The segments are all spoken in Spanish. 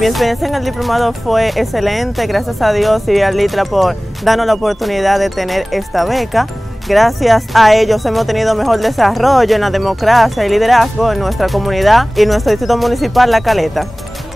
Mi experiencia en el diplomado fue excelente, gracias a Dios y a Litra por darnos la oportunidad de tener esta beca. Gracias a ellos hemos tenido mejor desarrollo en la democracia y liderazgo en nuestra comunidad y nuestro distrito municipal La Caleta.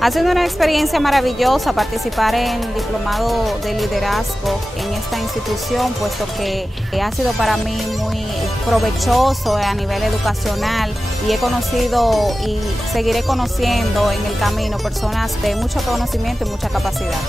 Ha sido una experiencia maravillosa participar en el diplomado de liderazgo en esta institución, puesto que ha sido para mí muy provechoso a nivel educacional y he conocido y seguiré conociendo en el camino personas de mucho conocimiento y mucha capacidad.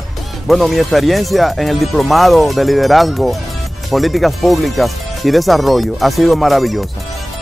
Bueno, mi experiencia en el diplomado de liderazgo, políticas públicas y desarrollo ha sido maravillosa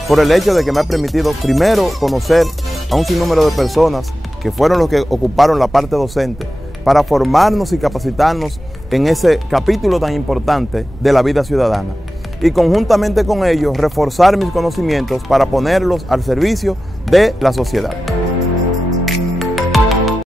por el hecho de que me ha permitido primero conocer a un sinnúmero de personas que fueron los que ocuparon la parte docente, para formarnos y capacitarnos en ese capítulo tan importante de la vida ciudadana. Y conjuntamente con ellos reforzar mis conocimientos para ponerlos al servicio de la sociedad.